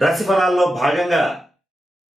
రాశి ఫలాల్లో భాగంగా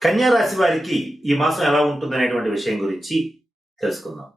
కన్యా రాశి వారికి ఈ మాసం ఎలా ఉంటుందనేటువంటి విషయం గురించి తెలుసుకుందాం.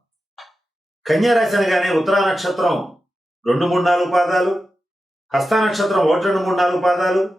కన్యా రాశి అనగానే ఉత్తరా నక్షత్రం రెండు మూడు నాలుగు పాదాలు హస్త నక్షత్రం ఒకటి రెండు మూడు నాలుగు పాదాలు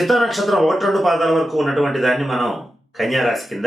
చిత్త నక్షత్రం ఒకటి రెండు పాదాల వరకు ఉన్నటువంటి దాన్ని మనం కన్యా రాశి కింద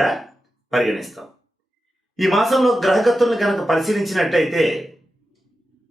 పరిగణిస్తాం. ఈ మాసంలో గ్రహగతులను కనుక పరిశీలించినట్టయితే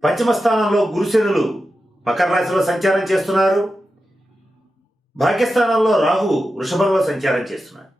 పంచమ స్థానంలో గురుశనులు మకర రాశిలో సంచారం చేస్తున్నారు. భాగ్యస్థానంలో రాహు వృషభంలో సంచారం చేస్తున్నాడు.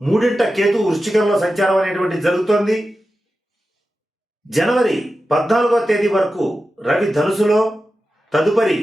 మూడింట కేతు వృశ్చికంలో సంచారం అనేటువంటి జరుగుతోంది. జనవరి పద్నాలుగో తేదీ వరకు రవి ధనుసులో తదుపరి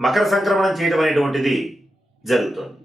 మకర సంక్రమణం చేయడం అనేటువంటిది జరుగుతోంది.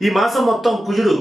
ఈ మాసం మొత్తం కుజుడు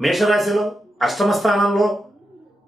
మేషరాశిలో అష్టమ స్థానంలో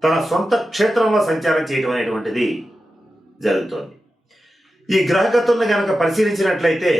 తన సొంత క్షేత్రంలో సంచారం చేయడం అనేటువంటిది జరుగుతోంది. ఈ గ్రహగతుల్ని కనుక పరిశీలించినట్లయితే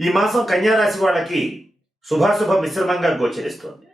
ఈ మాసం కన్యారాశి వాళ్ళకి శుభాశుభ మిశ్రమంగా గోచరిస్తుంది.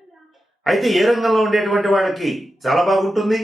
అయితే ఏ రంగంలో ఉండేటువంటి వాళ్ళకి చాలా బాగుంటుంది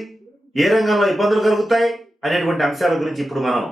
ఏ రంగంలో ఇబ్బందులు కలుగుతాయి అనేటువంటి అంశాల గురించి ఇప్పుడు మనం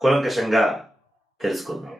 కులంకషంగా తెలుసుకుందాం.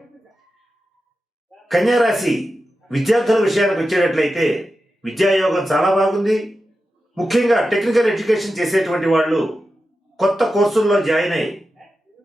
కన్యారాశి విద్యార్థుల విషయానికి వచ్చేటట్లయితే విద్యాయోగం చాలా బాగుంది. ముఖ్యంగా టెక్నికల్ ఎడ్యుకేషన్ చేసేటువంటి వాళ్ళు కొత్త కోర్సుల్లో జాయిన్ అయ్యి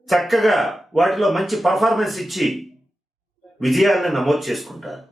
చక్కగా వాటిలో మంచి పర్ఫార్మెన్స్ ఇచ్చి విజయాలను నమోదు చేసుకుంటారు.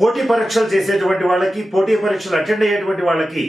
పోటీ పరీక్షలు చేసేటువంటి వాళ్ళకి పోటీ పరీక్షలు అటెండ్ అయ్యేటువంటి వాళ్ళకి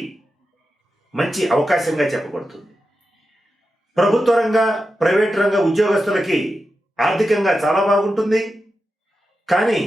మంచి అవకాశంగా చెప్పబడుతుంది. ప్రభుత్వ రంగ ప్రైవేట్ రంగ ఉద్యోగస్తులకి ఆర్థికంగా చాలా బాగుంటుంది. కానీ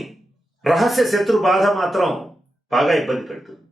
రహస్య శత్రు బాధ మాత్రం బాగా ఇబ్బంది పెడుతుంది.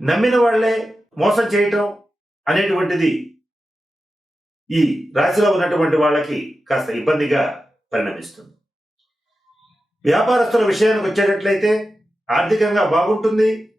నమ్మిన వాళ్ళే మోసం చేయటం అనేటువంటిది ఈ రాశిలో ఉన్నటువంటి వాళ్ళకి కాస్త ఇబ్బందిగా పరిణమిస్తుంది. వ్యాపారస్తుల విషయానికి వచ్చేటట్లయితే ఆర్థికంగా బాగుంటుంది.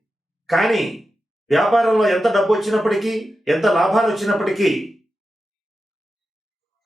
కానీ వ్యాపారంలో ఎంత డబ్బు వచ్చినప్పటికీ ఎంత లాభాలు వచ్చినప్పటికీ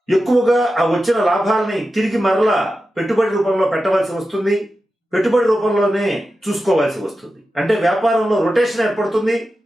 ఎక్కువగా ఆ వచ్చిన లాభాలని తిరిగి మరలా పెట్టుబడి రూపంలో పెట్టవలసి వస్తుంది. పెట్టుబడి రూపంలోనే చూసుకోవాల్సి వస్తుంది. అంటే వ్యాపారంలో రొటేషన్ ఏర్పడుతుంది.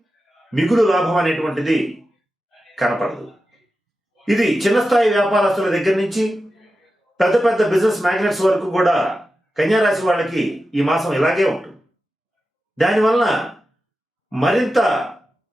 మిగులు లాభం అనేటువంటిది కనపడదు. ఇది చిన్న స్థాయి వ్యాపారస్తుల దగ్గర నుంచి పెద్ద పెద్ద బిజినెస్ మ్యాగ్నెట్స్ వరకు కూడా కన్యారాశి వాళ్ళకి ఈ మాసం ఇలాగే ఉంటుంది. దానివల్ల మరింత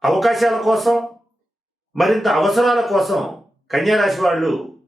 అవకాశాల కోసం మరింత అవసరాల కోసం కన్యారాశి వాళ్ళు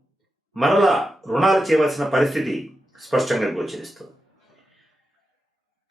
మరలా రుణాలు చేయవలసిన పరిస్థితి స్పష్టంగా గోచరిస్తుంది.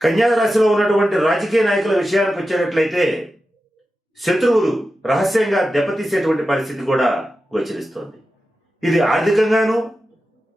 కన్యారాశిలో ఉన్నటువంటి రాజకీయ నాయకుల విషయానికి వచ్చేటట్లయితే శత్రువులు రహస్యంగా దెబ్బతీసేటువంటి పరిస్థితి కూడా గోచరిస్తోంది. ఇది ఆర్థికంగాను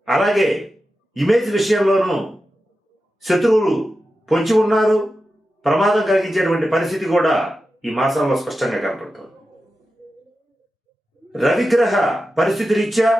అలాగే ఇమేజ్ విషయంలోనూ శత్రువులు పొంచి ఉన్నారు. ప్రమాదం కలిగించేటువంటి పరిస్థితి కూడా ఈ మాసంలో స్పష్టంగా కనపడుతుంది. రవిగ్రహ పరిస్థితి రీత్యా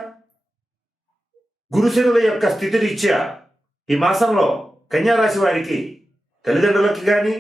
గురుశనుల యొక్క స్థితి రీత్యా ఈ మాసంలో కన్యారాశి వారికి తల్లిదండ్రులకి కానీ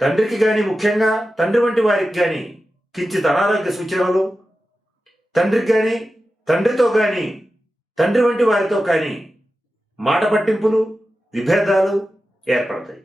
తండ్రికి కానీ ముఖ్యంగా తండ్రి వంటి వారికి కానీ కించిత్ అనారోగ్య సూచనలు తండ్రికి కానీ తండ్రితో కానీ తండ్రి వంటి వారితో కానీ మాట పట్టింపులు విభేదాలు ఏర్పడతాయి.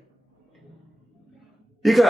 ఇక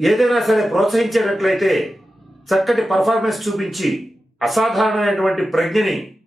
ఏదైనా సరే ప్రోత్సహించేటట్లయితే చక్కటి పర్ఫార్మెన్స్ చూపించి అసాధారణమైనటువంటి ప్రజ్ఞని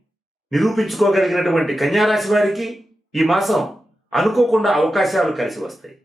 నిరూపించుకోగలిగినటువంటి కన్యారాశి వారికి ఈ మాసం అనుకోకుండా అవకాశాలు కలిసి వస్తాయి.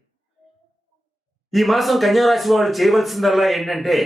ఈ మాసం కన్యారాశి వాళ్ళు చేయవలసిందల్లా ఏంటంటే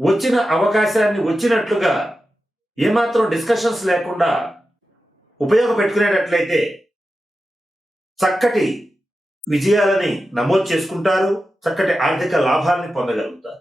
వచ్చిన అవకాశాన్ని వచ్చినట్లుగా ఏమాత్రం డిస్కషన్స్ లేకుండా ఉపయోగపెట్టుకునేటట్లయితే చక్కటి విజయాలని నమోదు చేసుకుంటారు చక్కటి ఆర్థిక లాభాలని పొందగలుగుతారు.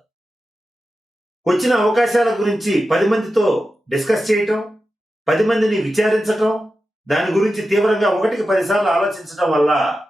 వచ్చిన అవకాశాల గురించి పది మందితో డిస్కస్ చేయటం పది మందిని విచారించటం దాని గురించి తీవ్రంగా ఒకటికి పదిసార్లు ఆలోచించడం వల్ల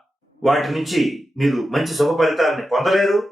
వాటి నుంచి మీరు మంచి శుభ ఫలితాలని పొందలేరు.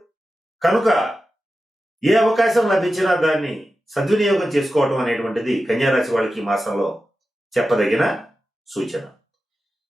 కనుక ఏ అవకాశం లభించినా దాన్ని సద్వినియోగం చేసుకోవడం అనేటువంటిది కన్యారాశి వాళ్ళకి ఈ మాసంలో చెప్పదగిన సూచన.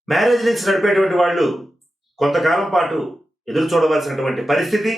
మ్యారేజ్ లింక్స్ నడిపేటువంటి వాళ్ళు కొంతకాలం పాటు ఎదురు చూడవలసినటువంటి పరిస్థితి.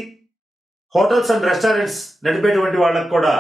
హోటల్స్ అండ్ రెస్టారెంట్స్ నడిపేటువంటి వాళ్ళకు కూడా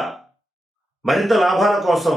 మరింత లాభాల కోసం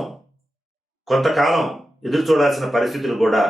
కొంతకాలం ఎదురు చూడాల్సిన పరిస్థితులు కూడా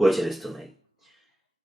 గోచరిస్తున్నాయి.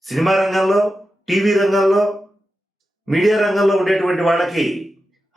సినిమా రంగంలో టీవీ రంగంలో మీడియా రంగంలో ఉండేటువంటి వాళ్ళకి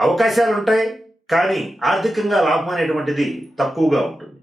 అవకాశాలు ఉంటాయి కానీ ఆర్థికంగా లాభం అనేటువంటిది తక్కువగా ఉంటుంది.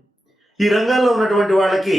ఈ రంగాల్లో ఉన్నటువంటి వాళ్ళకి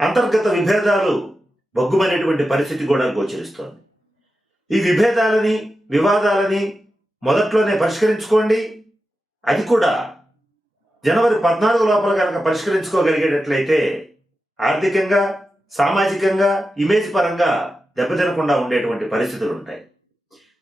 అంతర్గత విభేదాలు బొగ్గుమనేటువంటి పరిస్థితి కూడా గోచరిస్తోంది. ఈ విభేదాలని వివాదాలని మొదట్లోనే పరిష్కరించుకోండి. అది కూడా జనవరి పద్నాలుగు లోపల కనుక పరిష్కరించుకోగలిగేటట్లయితే ఆర్థికంగా సామాజికంగా ఇమేజ్ పరంగా దెబ్బతినకుండా ఉండేటువంటి పరిస్థితులు ఉంటాయి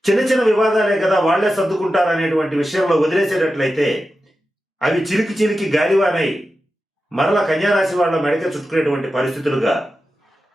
చిన్న చిన్న వివాదాలే కదా వాళ్ళే సర్దుకుంటారు అనేటువంటి విషయంలో వదిలేసేటట్లయితే అవి చిలికి చిలికి గాలివానై మరల కన్యారాశి వాళ్ళ మెడక చుట్టుకునేటువంటి పరిస్థితులుగా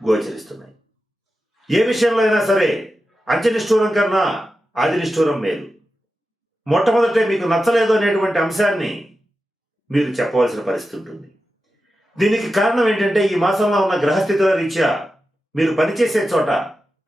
గోచరిస్తున్నాయి. ఏ విషయంలో అయినా సరే అంచనిష్ఠూరం కన్నా ఆదినిష్ఠూరం మేలు. మొట్టమొదటే మీకు నచ్చలేదు అనేటువంటి అంశాన్ని మీరు చెప్పవలసిన పరిస్థితి ఉంటుంది. దీనికి కారణం ఏంటంటే ఈ మాసంలో ఉన్న గ్రహస్థితుల రీత్యా మీరు పనిచేసే చోట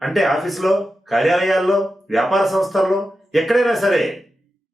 అంటే ఆఫీసులో కార్యాలయాల్లో వ్యాపార సంస్థల్లో ఎక్కడైనా సరే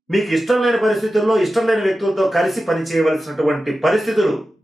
మీకు ఇష్టం లేని పరిస్థితుల్లో ఇష్టం లేని వ్యక్తులతో కలిసి పనిచేయవలసినటువంటి పరిస్థితులు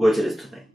గోచరిస్తున్నాయి.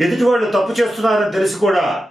ఎదుటి వాళ్ళు తప్పు చేస్తున్నారని తెలిసి కూడా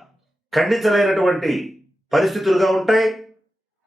ఖండించలేనటువంటి పరిస్థితులుగా ఉంటాయి.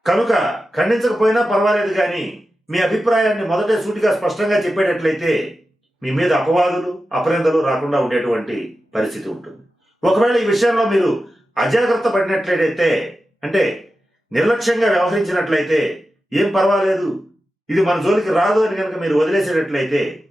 కనుక ఖండించకపోయినా పర్వాలేదు కానీ మీ అభిప్రాయాన్ని మొదటే సూటిగా స్పష్టంగా చెప్పేటట్లయితే మీ మీద అపవాదులు అపనిందలు రాకుండా ఉండేటువంటి పరిస్థితి ఉంటుంది. ఒకవేళ ఈ విషయంలో మీరు అజాగ్రత్త పడినట్లయితే అంటే నిర్లక్ష్యంగా వ్యవహరించినట్లయితే ఏం పర్వాలేదు ఇది మన జోలికి రాదు అని కనుక మీరు వదిలేసేటట్లయితే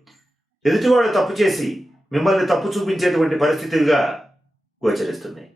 ఎదుటివాడు తప్పు చేసి మిమ్మల్ని తప్పు చూపించేటువంటి పరిస్థితులుగా గోచరిస్తున్నాయి.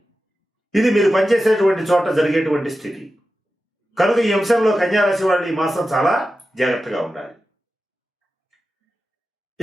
ఇది మీరు పనిచేసేటువంటి చోట జరిగేటువంటి స్థితి. కనుక ఈ అంశంలో కన్యారాశి వాళ్ళు ఈ మాసం చాలా జాగ్రత్తగా ఉండాలి.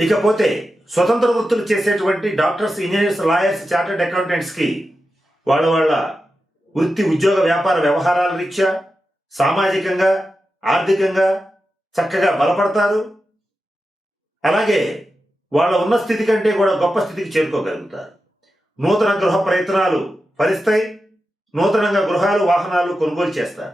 ఇకపోతే స్వతంత్ర వృత్తులు చేసేటువంటి డాక్టర్స్ ఇంజనీర్స్ లాయర్స్ చార్టర్డ్ అకౌంటెంట్స్కి వాళ్ళ వాళ్ళ వృత్తి ఉద్యోగ వ్యాపార వ్యవహారాల రీత్యా సామాజికంగా ఆర్థికంగా చక్కగా బలపడతారు. అలాగే వాళ్ళ ఉన్న స్థితి కంటే కూడా గొప్ప స్థితికి చేరుకోగలుగుతారు. నూతన గృహ ప్రయత్నాలు ఫలిస్తాయి. నూతనంగా గృహాలు వాహనాలు కొనుగోలు చేస్తారు.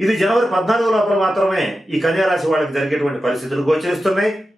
ఇది జనవరి పద్నాలుగు లోపల మాత్రమే ఈ కన్యారాశి వాళ్ళకి జరిగేటువంటి పరిస్థితులు గోచరిస్తున్నాయి.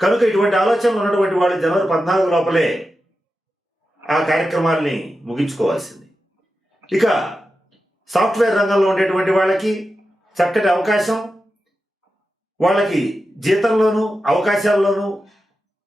కనుక ఇటువంటి ఆలోచనలు ఉన్నటువంటి వాళ్ళు జనవరి పద్నాలుగు లోపలే ఆ కార్యక్రమాల్ని ముగించుకోవాల్సింది. ఇక సాఫ్ట్వేర్ రంగంలో ఉండేటువంటి వాళ్ళకి చక్కటి అవకాశం. వాళ్ళకి జీతంలోనూ అవకాశాల్లోనూ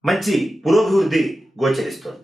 మంచి పురోభివృద్ధి గోచరిస్తుంది.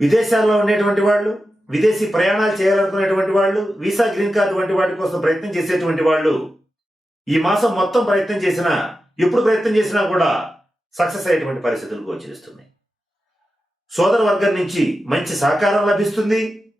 విదేశాల్లో ఉండేటువంటి వాళ్ళు విదేశీ ప్రయాణాలు చేయాలనుకునేటువంటి వాళ్ళు వీసా గ్రీన్ కార్డు వంటి వాటి కోసం ప్రయత్నం చేసేటువంటి వాళ్ళు ఈ మాసం మొత్తం ప్రయత్నం చేసినా ఎప్పుడు ప్రయత్నం చేసినా కూడా సక్సెస్ అయ్యేటువంటి పరిస్థితులు గోచరిస్తున్నాయి. సోదర వర్గం నుంచి మంచి సహకారం లభిస్తుంది.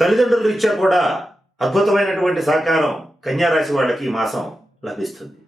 తల్లిదండ్రుల రీత్యా కూడా అద్భుతమైనటువంటి సహకారం కన్యారాశి వాళ్ళకి ఈ మాసం లభిస్తుంది.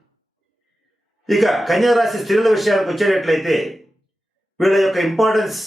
ఇక కన్యారాశి స్త్రీల విషయానికి వచ్చేటట్లయితే వీళ్ళ యొక్క ఇంపార్టెన్స్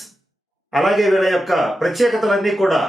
అలాగే వీళ్ళ యొక్క ప్రత్యేకతలన్నీ కూడా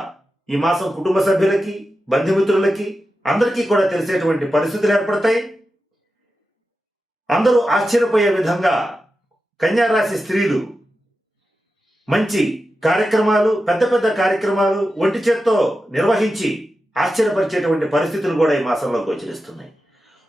ఈ మాసం కుటుంబ సభ్యులకి బంధుమిత్రులకి అందరికీ కూడా తెలిసేటువంటి పరిస్థితులు ఏర్పడతాయి. అందరూ ఆశ్చర్యపోయే విధంగా కన్యారాశి స్త్రీలు మంచి కార్యక్రమాలు పెద్ద పెద్ద కార్యక్రమాలు ఒంటి చేత్తో నిర్వహించి ఆశ్చర్యపరిచేటువంటి పరిస్థితులు కూడా ఈ మాసంలో గోచరిస్తున్నాయి.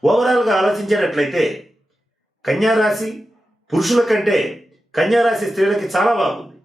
ఓవరాల్గా ఆలోచించేటట్లయితే కన్యారాశి పురుషుల కంటే కన్యారాశి స్త్రీలకి చాలా బాగుంది.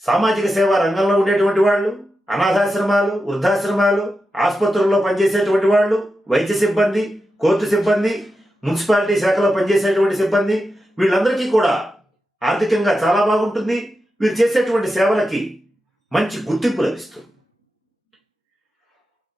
సామాజిక సేవా రంగంలో ఉండేటువంటి వాళ్ళు అనాథాశ్రమాలు వృద్ధాశ్రమాలు ఆసుపత్రుల్లో పనిచేసేటువంటి వాళ్ళు వైద్య సిబ్బంది కోర్టు సిబ్బంది మున్సిపాలిటీ శాఖలో పనిచేసేటువంటి సిబ్బంది వీళ్ళందరికీ కూడా ఆర్థికంగా చాలా బాగుంటుంది. వీరు చేసేటువంటి సేవలకి మంచి గుర్తింపు లభిస్తుంది.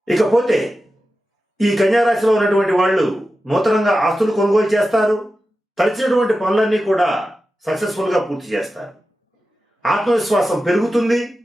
ఇకపోతే ఈ కన్యారాశిలో ఉన్నటువంటి వాళ్ళు నూతనంగా ఆస్తులు కొనుగోలు చేస్తారు. తలచినటువంటి పనులన్నీ కూడా సక్సెస్ఫుల్గా పూర్తి చేస్తారు. ఆత్మవిశ్వాసం పెరుగుతుంది.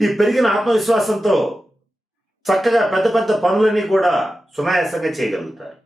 ఈ పెరిగిన ఆత్మవిశ్వాసంతో చక్కగా పెద్ద పెద్ద పనులన్నీ కూడా సునాయాసంగా చేయగలుగుతారు.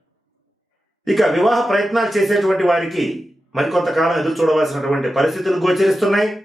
ఇక వివాహ ప్రయత్నాలు చేసేటువంటి వారికి మరికొంతకాలం ఎదురు చూడవలసినటువంటి పరిస్థితులు గోచరిస్తున్నాయి.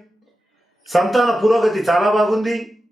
సంతాన పురోగతి చాలా బాగుంది.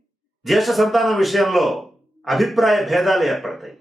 జ్యేష్ఠ సంతానం విషయంలో అభిప్రాయ భేదాలు ఏర్పడతాయి.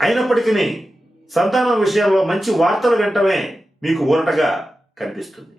అయినప్పటికీ సంతానం విషయంలో మంచి వార్తలు వింటమే మీకు ఊరటగా కనిపిస్తుంది.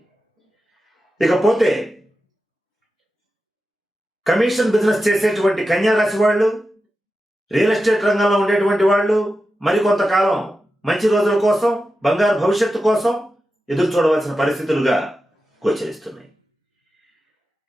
ఇకపోతే కమిషన్ బిజినెస్ చేసేటువంటి కన్యారాశి వాళ్ళు రియల్ ఎస్టేట్ రంగంలో ఉండేటువంటి వాళ్ళు మరికొంతకాలం మంచి రోజుల కోసం బంగారు భవిష్యత్తు కోసం ఎదురు చూడవలసిన పరిస్థితులుగా గోచరిస్తున్నాయి.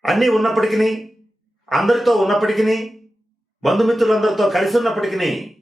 అన్నీ ఉన్నప్పటికీ అందరితో ఉన్నప్పటికీ బంధుమిత్రులందరితో కలిసి ఉన్నప్పటికీ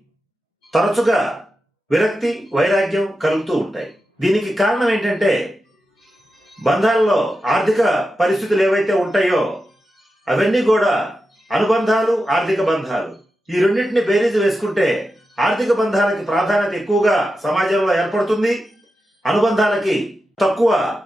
తరచుగా విరక్తి వైరాగ్యం కలుగుతూ ఉంటాయి. దీనికి కారణం ఏంటంటే బంధాల్లో ఆర్థిక పరిస్థితులు ఏవైతే ఉంటాయో అవన్నీ కూడా అనుబంధాలు ఆర్థిక బంధాలు. ఈ రెండింటిని బేరీజు వేసుకుంటే ఆర్థిక బంధాలకి ప్రాధాన్యత ఎక్కువగా సమాజంలో ఏర్పడుతుంది. అనుబంధాలకి తక్కువ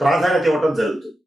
ప్రాధాన్యత ఇవ్వటం జరుగుతుంది.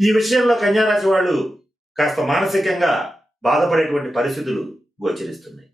ఈ విషయంలో కన్యారాశి వాళ్ళు కాస్త మానసికంగా బాధపడేటువంటి పరిస్థితులు గోచరిస్తున్నాయి.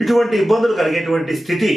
ఇటువంటి ఇబ్బందులు కలిగేటువంటి స్థితి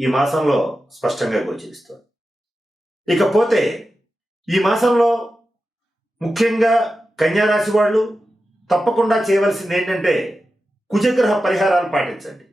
ఈ మాసంలో స్పష్టంగా గోచరిస్తుంది. ఇకపోతే ఈ మాసంలో ముఖ్యంగా కన్యారాశి వాళ్ళు తప్పకుండా చేయవలసింది ఏంటంటే కుజగ్రహ పరిహారాలు పాటించండి.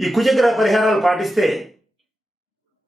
ఈ కుజగ్రహ పరిహారాలు పాటిస్తే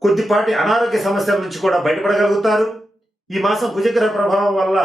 కొద్దిపాటి అనారోగ్య సమస్యల నుంచి కూడా బయటపడగలుగుతారు. ఈ మాసం కుజగ్రహ ప్రభావం వల్ల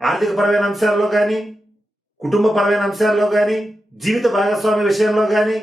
ఆర్థికపరమైన అంశాల్లో కానీ కుటుంబపరమైన అంశాల్లో కానీ జీవిత భాగస్వామి విషయంలో కానీ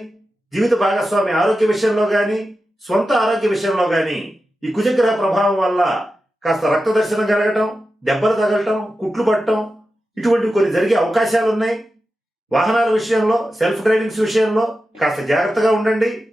జీవిత భాగస్వామి ఆరోగ్య విషయంలో కానీ సొంత ఆరోగ్య విషయంలో కానీ ఈ కుజగ్రహ ప్రభావం వల్ల కాస్త రక్త దర్శనం కలగటం దెబ్బలు తగలటం కుట్లు పట్టడం ఇటువంటివి కొన్ని జరిగే అవకాశాలు ఉన్నాయి వాహనాల విషయంలో సెల్ఫ్ డ్రైవింగ్స్ విషయంలో కాస్త జాగ్రత్తగా ఉండండి.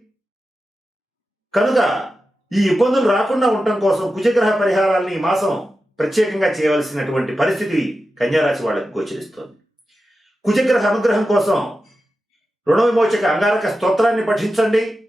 కనుక ఈ ఇబ్బందులు రాకుండా ఉండటం కోసం కుజగ్రహ పరిహారాలను ఈ మాసం ప్రత్యేకంగా చేయవలసినటువంటి పరిస్థితి కన్యారాశి వాళ్ళకు గోచరిస్తోంది. కుజగ్రహ అనుగ్రహం కోసం రుణ విమోచక అంగారక స్తోత్రాన్ని పఠించండి.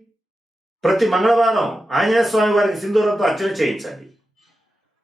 ప్రతి మంగళవారం ఆంజనేయ స్వామి వారికి సింధూరంతో అర్చన చేయించండి.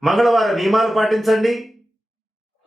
మంగళవార నియమాలు పాటించండి.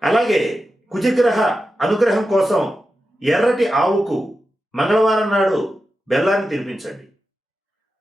అలాగే కుజగ్రహ అనుగ్రహం కోసం ఎర్రటి ఆవుకు మంగళవారం నాడు బెల్లాన్ని తినిపించండి.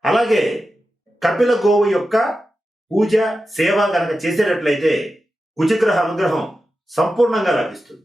అలాగే కపిల గోవు యొక్క పూజ సేవ కనుక చేసేటట్లయితే కుజగ్రహ అనుగ్రహం సంపూర్ణంగా లభిస్తుంది.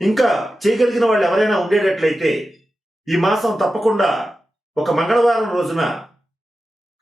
ఇంకా చేయగలిగిన వాళ్ళు ఎవరైనా ఉండేటట్లయితే ఈ మాసం తప్పకుండా ఒక మంగళవారం రోజున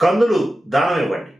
కందులు దానం ఇవ్వండి.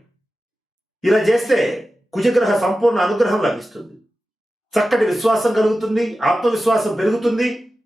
ఇలా చేస్తే కుజగ్రహ సంపూర్ణ అనుగ్రహం లభిస్తుంది. చక్కటి విశ్వాసం కలుగుతుంది ఆత్మవిశ్వాసం పెరుగుతుంది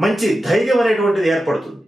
మంచి ధైర్యం అనేటువంటిది ఏర్పడుతుంది.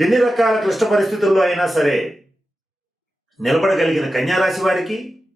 ఎన్ని రకాల క్లిష్ట పరిస్థితుల్లో అయినా సరే నిలబడగలిగిన కన్యారాశి వారికి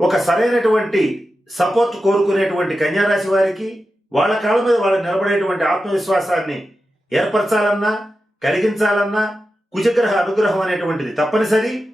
ఒక సరైనటువంటి సపోర్ట్ కోరుకునేటువంటి కన్యారాశి వారికి వాళ్ళ కాళ్ళ మీద వాళ్ళు నిలబడేటువంటి ఆత్మవిశ్వాసాన్ని ఏర్పరచాలన్నా కలిగించాలన్నా కుజగ్రహ అనుగ్రహం అనేటువంటిది తప్పనిసరి.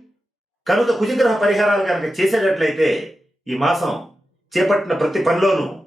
కనుక కుజగ్రహ పరిహారాలు కనుక చేసేటట్లయితే ఈ మాసం చేపట్టిన ప్రతి పనిలోనూ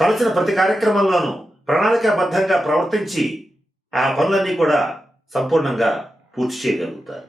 తలచిన ప్రతి కార్యక్రమంలోనూ ప్రణాళికాబద్ధంగా ప్రవర్తించి ఆ పనులన్నీ కూడా సంపూర్ణంగా పూర్తి చేయగలుగుతారు.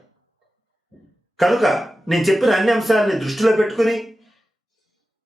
కనుక నేను చెప్పిన అన్ని అంశాలని దృష్టిలో పెట్టుకుని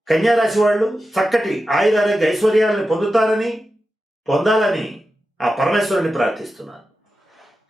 కన్యారాశి వాళ్ళు చక్కటి ఆయురారోగ్య ఐశ్వర్యాలను పొందుతారని పొందాలని ఆ పరమేశ్వరుని ప్రార్థిస్తున్నాను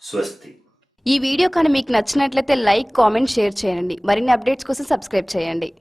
స్వస్తి. ఈ వీడియో కానీ మీకు నచ్చినట్లయితే లైక్ కామెంట్ షేర్ చేయండి. మరిన్ని అప్డేట్స్ కోసం సబ్స్క్రైబ్ చేయండి.